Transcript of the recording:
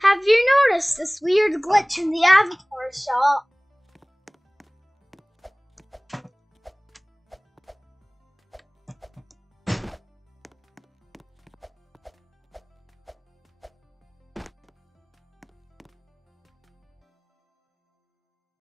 Have you noticed this weird glitch in the avatar shop?